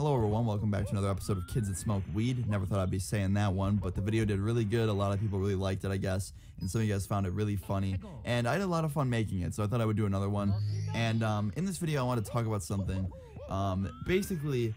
Hello everyone, welcome back to another episode of Kids That Smoke Weed. Never thought I'd be saying that one, but the video did really good. A lot of people really liked it, I guess, and some of you guys found it really funny. And I had a lot of fun making it, so I thought I would do another one. And um, in this video, I want to talk about something. Um, basically,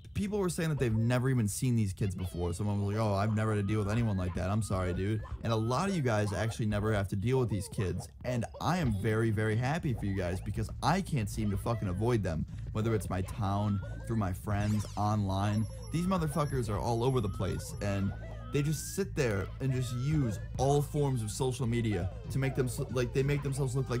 people were saying that they've never even seen these kids before. Someone was like, "Oh, I've never had to deal with anyone like that." I'm sorry, dude. And a lot of you guys actually never have to deal with these kids, and I am very, very happy for you guys because I can't seem to fucking avoid them. Whether it's my town, through my friends, online, these motherfuckers are all over the place, and they just sit there and just use all forms of social media to make them like they make themselves look like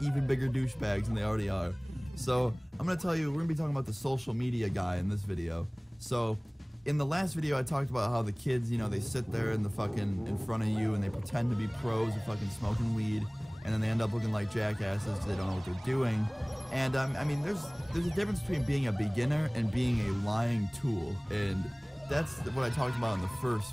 even bigger douchebags than they already are. So I'm gonna tell you, we're gonna be talking about the social media guy in this video. So, in the last video, I talked about how the kids, you know, they sit there in the fucking in front of you and they pretend to be pros of fucking smoking weed, and then they end up looking like jackasses because they don't know what they're doing. And um, I mean, there's there's a difference between being a beginner and being a lying tool, and that's what I talked about in the first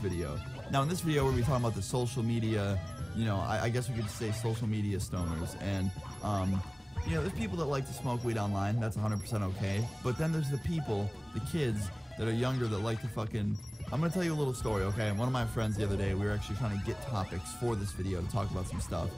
video. Now, in this video, we're gonna be talking about the social media. You know, I, I guess we could say social media stoners, and um, you know, there's people that like to smoke weed online. That's 100% okay. But then there's the people, the kids that are younger that like to fucking. I'm gonna tell you a little story, okay? One of my friends the other day, we were actually trying to get topics for this video to talk about some stuff,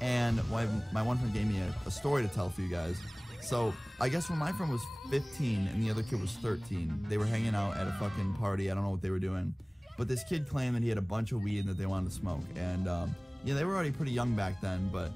and my, my one friend gave me a, a story to tell for you guys. So I guess when my friend was 15 and the other kid was 13, they were hanging out at a fucking party. I don't know what they were doing, but this kid claimed that he had a bunch of weed that they wanted to smoke. And um, yeah, they were already pretty young back then. But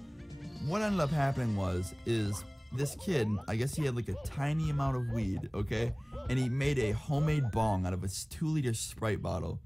what ended up happening was is this kid, I guess he had like a tiny amount of weed, okay, and he made a homemade bong out of a two liter Sprite bottle.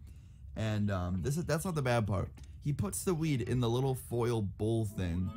And um, this is that's not the bad part. He puts the weed in the little foil bowl thing,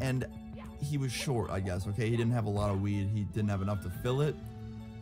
and he was short, I guess. Okay, he didn't have a lot of weed. He didn't have enough to fill it.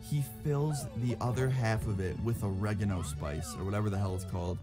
He fills the other half of it with oregano spice or whatever the hell it's called.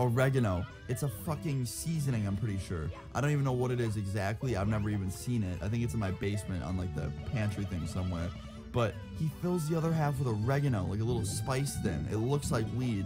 Oregano. It's a fucking seasoning, I'm pretty sure. I don't even know what it is exactly. I've never even seen it. I think it's in my basement on like the pantry thing somewhere. But he fills the other half with oregano, like a little spice thing. It looks like weed.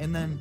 And then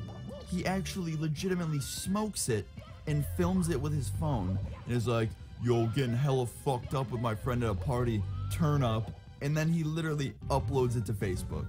he actually legitimately smokes it and films it with his phone. And is like, yo, getting hella fucked up with my friend at a party, turn up. And then he literally uploads it to Facebook.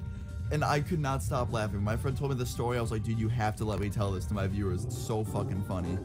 And I could not stop laughing. My friend told me the story. I was like, dude, you have to let me tell this to my viewers. It's so fucking funny.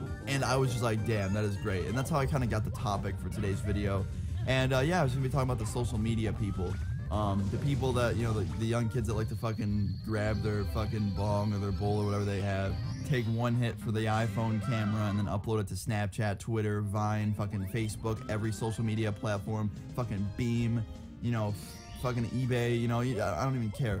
And I was just like, damn, that is great. And that's how I kind of got the topic for today's video. And uh, yeah, I was gonna be talking about the social media people. Um, the people that, you know, the, the young kids that like to fucking grab their fucking bong or their bowl or whatever they have, take one hit for the iPhone camera and then upload it to Snapchat, Twitter, Vine, fucking Facebook, every social media platform, fucking Beam, you know, fucking eBay, you know, I don't even care.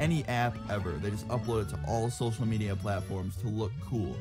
Any app ever. They just upload it to all social media platforms to look cool.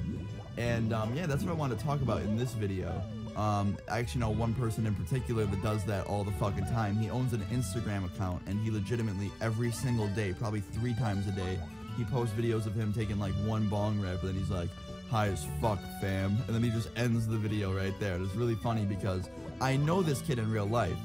And um, yeah, that's what I wanted to talk about in this video. Um, I actually know one person in particular that does that all the fucking time. He owns an Instagram account and he legitimately every single day, probably three times a day, he posts videos of him taking like one bong rip and then he's like, high as fuck, fam. And then he just ends the video right there. It's really funny because I know this kid in real life.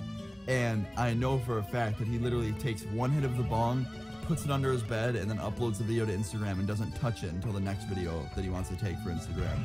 And I know for a fact that he literally takes one hit of the bong, puts it under his bed, and then uploads the video to Instagram and doesn't touch it until the next video that he wants to take for Instagram.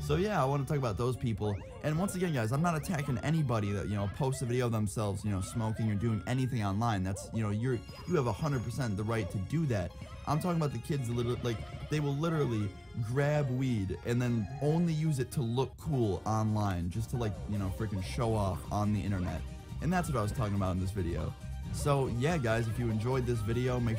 So yeah, I want to talk about those people. And once again, guys, I'm not attacking anybody that you know posts a video of themselves, you know, smoking or doing anything online. That's you know, you're you have 100% the right to do that. I'm talking about the kids that literally, like they will literally grab weed and then only use it to look cool online, just to like you know freaking show off on the internet. And that's what I was talking about in this video. So yeah, guys, if you enjoyed this video, make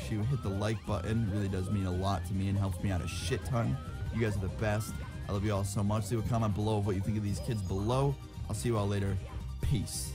sure you hit the like button. It really does mean a lot to me and helps me out a shit ton. You guys are the best. I love you all so much. Leave a comment below of what you think of these kids below. I'll see you all later. Peace.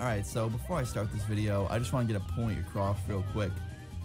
Alright, so before I start this video, I just want to get a point across real quick.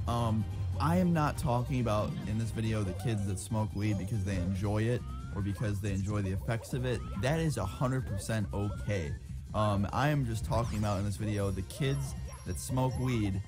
Um, I am not talking about, in this video, the kids that smoke weed because they enjoy it or because they enjoy the effects of it. That is 100% okay. Um, I am just talking about in this video the kids that smoke weed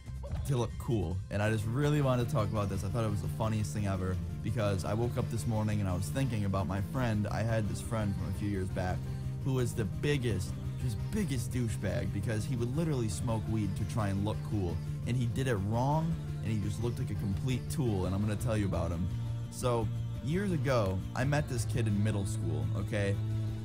to look cool. And I just really wanted to talk about this. I thought it was the funniest thing ever because I woke up this morning and I was thinking about my friend. I had this friend from a few years back who was the biggest, just biggest douchebag because he would literally smoke weed to try and look cool. And he did it wrong and he just looked like a complete tool. And I'm going to tell you about him. So, years ago, I met this kid in middle school, okay?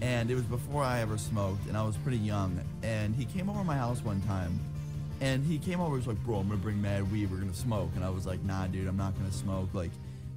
And it was before I ever smoked, and I was pretty young. And he came over my house one time, And he came over, he was like, bro, I'm gonna bring mad weed, we're gonna smoke. And I was like, nah, dude, I'm not gonna smoke. Like,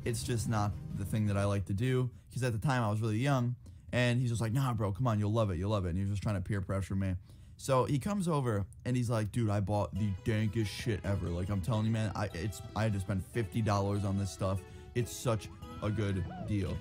it's just not the thing that I like to do. Because at the time I was really young. And he's just like, nah, bro, come on, you'll love it, you'll love it. And he was just trying to peer pressure me. So he comes over and he's like, dude, I bought the dankest shit ever. Like I'm telling you, man, I it's I had to spend fifty dollars on this stuff. It's such a good deal.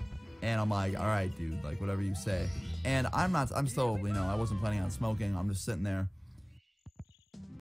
And I'm like, all right, dude, like whatever you say. And I'm not, I'm still, you know, I wasn't planning on smoking. I'm just sitting there